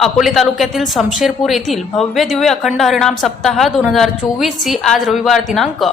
अकोले तालुक्यातील समशेरपूर येथील भव्य दिव्य अखंड हरिणाम सप्ताह दोन हजार चोवीसची आज रविवार दिनांक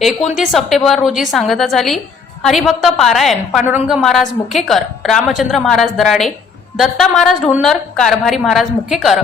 एकोणतीस सप्टेंबर रोजी सांगता झाली. हरिभक्त पारायण पांडुरंग महाराज मुखेकर रामचंद्र महाराज दराडे दत्ता महाराज ढोंडर कारभारी महाराज मुखेकर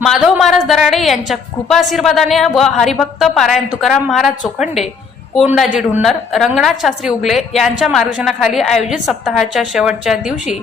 माधव महाराज दराडे यांच्या कृपा आशीर्वादाने व हरिभक्त पारायण तुकाराम महाराज चोखंडे कोंडाजी ढुन्नर रंगनाथ शास्त्री उगले यांच्या मार्गदर्शनाखाली आयोजित सप्ताहाच्या शेवटच्या दिवशी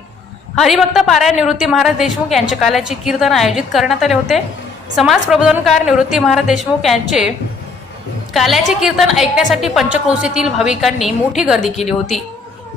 हरिभक्त पारायण निवृत्ती महाराज देशमुख यांच्या काल्याचे कीर्तन आयोजित करण्यात आले होते. समाज प्रबोधनकार निवृत्ती महाराज देशमुख यांचे काल्याचे कीर्तन ऐकण्यासाठी पंचक्रोशीतील भाविकांनी मोठी गर्दी केली होती.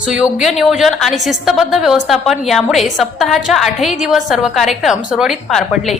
सुयोग्य नियोजन आणि शिस्तबद्ध व्यवस्थापन यामुळे सप्ताहाच्या आठही दिवस सर्व कार्यक्रम सुरळीत पार पडले.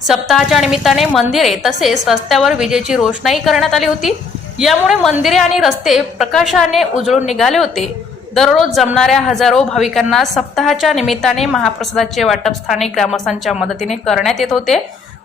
सप्ताहाच्या निमित्ताने मंदिरे तसेच रस्त्यावर विजेची रोषणाई करण्यात आली होती. यामुळे मंदिरे आणि रस्ते प्रकाशाने उजळून निघाले होते. दररोज जमणाऱ्या हजारो भाविकांना सप्ताहाच्या निमित्ताने महाप्रसादाचे वाटप स्थानिक ग्रामस्थांच्या मदतीने करण्यात येत होते.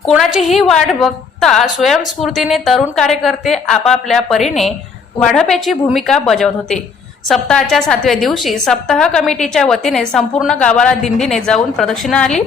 कोणाचीही वाट बघता स्वयंस्फूर्तीने तरुण कार्यकर्ते आपापल्या परीने वाढप्याची भूमिका बजावत होते. सप्ताहाच्या सातव्या दिवशी सप्ताह कमिटीच्या वतीने संपूर्ण गावाला दिंडीने जाऊन प्रदक्षिणा आली.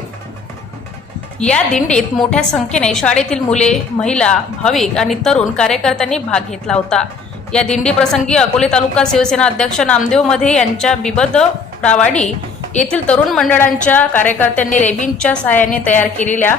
या दिंडीत मोठ्या संख्येने शाळेतील मुले महिला भाविक आणि तरुण कार्यकर्त्यांनी भाग घेतला होता. या दिंडी प्रसंगी अकोले तालुका शिवसेना अध्यक्ष नामदेव मधे यांच्या बिबद रावाडी येथील तरुण मंडळांच्या कार्यकर्त्यांनी रेबींच्या सहाय्याने तयार केलेल्या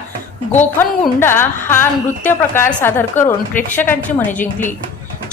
गोफनगुंडा हा नृत्य प्रकार सादर करून प्रेक्षकांची मने जिंकली.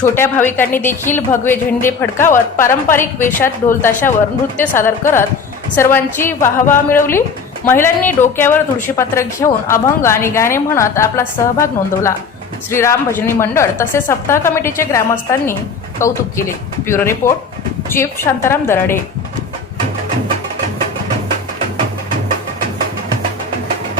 छोट्या भाविकांनी देखील भगवे झेंडे फडकावत पारंपरिक वेशात ढोलताशावर नृत्य सादर करत सर्वांची वाहवा मिळवली. महिलांनी डोक्यावर तुळशीपात्र घेऊन अभंग आणि गाणे म्हणत आपला सहभाग नोंदवला. श्रीराम भजनी मंडळ तसेच सप्ताह कमिटीचे ग्रामस्थांनी कौतुक केले. Bureau report chief Shantaram Darade.